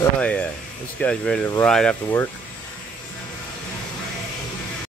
Oh yeah, this guy's ready to ride after work.